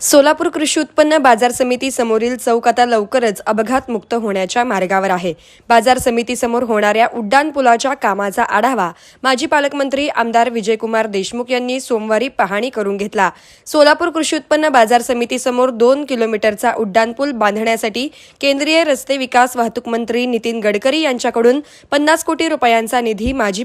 सोलापूर कृषी उत्पन्न बाजार समिती समोरील चौक आता लवकरच अपघात मुक्त होण्याच्या मार्गावर आहे. बाजार समितीसमोर होणाऱ्या उड्डाण पुलाच्या कामाचा आढावा माजी पालकमंत्री आमदार विजयकुमार देशमुख यांनी सोमवारी पाहणी करून घेतला. सोलापूर कृषी उत्पन्न बाजार समितीसमोर दोन किलोमीटरचा उड्डाण पूल बांधण्यासाठी केंद्रीय रस्ते विकास वाहतूक मंत्री नितीन गडकरी यांच्याकडून पन्नास कोटी रुपयांचा निधी माजी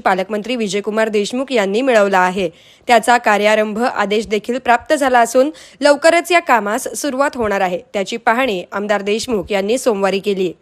पालकमंत्री विजयकुमार देशमुख यांनी मिळवला आहे. त्याचा कार्यारंभ आदेश देखील प्राप्त झाला असून लवकरच या कामास सुरुवात होणार आहे. त्याची पाहणी आमदार देशमुख यांनी सोमवारी केली.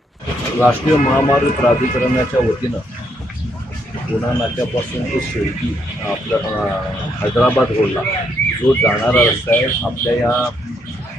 राष्ट्रीय महामार्ग प्राधिकरणाच्या वतीनं पुणा नाक्यापासून ते शेवटी आपलं हैदराबाद रोडला जो जाणारा रस्ता आहे आपल्या या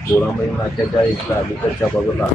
गोरामई नाक्याच्या इथल्या अलीकडच्या बाजूला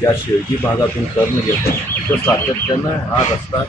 ज्या शेळकी भागातून कर्ण घेतो तर सातत्यानं हा रस्ता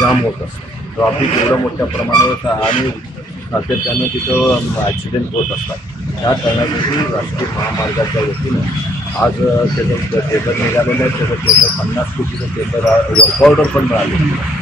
जाम होत असतो. ट्रॉफिक एवढं मोठ्या प्रमाणावर आणि सातत्यानं तिथं ॲक्सिडेंट होत असतात. त्या कारणासाठी राष्ट्रीय महामार्गाच्या वतीनं आज त्याचं टेंडर निघालेलं आहे त्याचं टेंडर पन्नास कोटीचं टेंडर वर्क ऑर्डर पण मिळाले.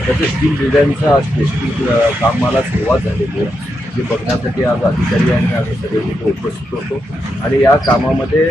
त्याचं स्टील डिझाईनचं आज टेस्टिंग कामाला सुरुवात झालेली आहे. जे बघण्यासाठी आज अधिकारी आणि आम्ही सगळे तिथे उपस्थित होतो. आणि या कामामध्ये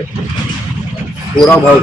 कोरा भाग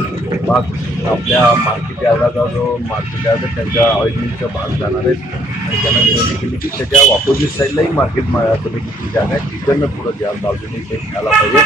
भाग आपल्या मार्केट यार्डाचा जो मार्केट यार्ड आहे, त्यांच्या ऑइल भाग जाणार आहेत आणि त्यांना विनंती केली की त्याच्या ऑपोजिट साईडलाही मार्केट कमिटीची जागा आहे तिकडनं पुढं या बाजूने ते घ्यायला पाहिजे.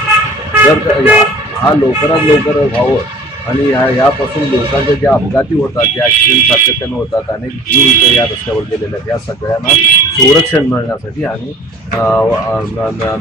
जर या- हा लवकरात लवकर व्हावं आणि ह्या यापासून लोकांच्या ज्या अपघाती होतात ज्या ॲक्सिडेंट सातत्यानं होतात अनेक जीव इथं या रस्त्यावर गेलेले आहेत. या सगळ्यांना संरक्षण मिळण्यासाठी आणि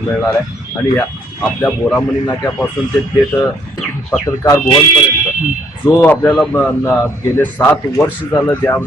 मिळणार आहे. आणि या आपल्या बोरामणी नाक्यापासून ते थेट पत्रकार भवनपर्यंत. जो आपल्याला न- गेले सात वर्ष झालं ज्या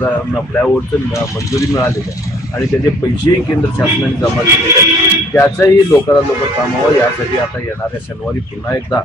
फ्लायओव्हरचं म- मंजुरी मिळालेली आहे. आणि त्याचे पैसेही केंद्र शासनाने जमा केलेले आहेत. त्याचंही लोकांना लवकर कामावं यासाठी आता येणाऱ्या शनिवारी पुन्हा एकदा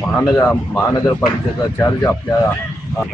महानगर महानगरपालिकेचा चार्ज आपल्या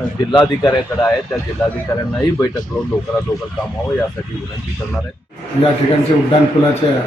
जिल्हाधिकाऱ्याकडे आहे. त्या जिल्हाधिकाऱ्यांनाही बैठक लावून लवकरात लवकर कामावं यासाठी विनंती करणार आहे या ठिकाणच्या उड्डाणपुलाच्या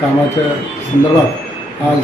कामाच्या संदर्भात आज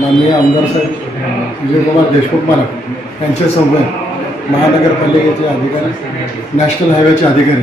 माननीय आमदार साहेब विजयकुमार देशमुख महाराज यांच्यासोबत महानगरपालिकेचे अधिकारी नॅशनल हायवेचे अधिकारी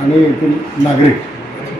आणि एकूण नागरिक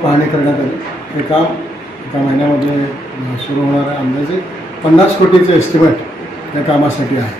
पाहणी करण्यात आली. हे काम एका महिन्यामध्ये सुरू होणार आहे अंदाजे पन्नास कोटीचं एस्टिमेट या कामासाठी आहे.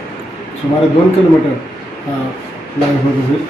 सुमारे दोन किलोमीटर फ्लायओव्हर होईल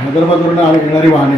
हैदराबादवरून आणि येणारी वाहने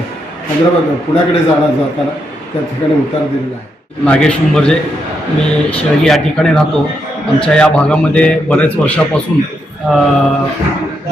हैदराबाद पुण्याकडे जाणार जाताना त्या ठिकाणी उतार दिलेला आहे. नागेश उंबर्जे मी शेळगी या ठिकाणी राहतो. आमच्या या भागामध्ये बरेच वर्षापासून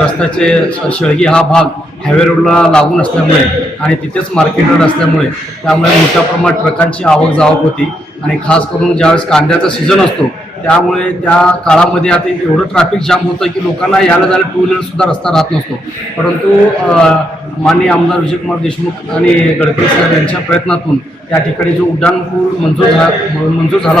रस्त्याचे शेळगी हा भाग हायवे रोडला लागून असल्यामुळे आणि तिथेच मार्केट रोड असल्यामुळे त्यामुळे मोठ्या प्रमाणात ट्रकांची आवक जावक होती. आणि खास करून ज्यावेळेस कांद्याचा सीझन असतो त्यामुळे त्या काळामध्ये आता एवढं ट्रॅफिक जाम होतं की लोकांना यायला जायला टू व्हीलरसुद्धा रस्ता राहत नसतो. परंतु माननीय आमदार विजयकुमार देशमुख आणि गडकरी साहेब यांच्या प्रयत्नातून या ठिकाणी जो उड्डाणपूल मंजूर झाला मंजूर झाला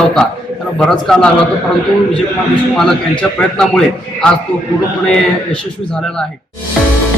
होता त्याला बराच काळ लागला होता. परंतु विजयकुमार देशमुख मालक यांच्या प्रयत्नामुळे आज तो पूर्णपणे यशस्वी झालेला आहे.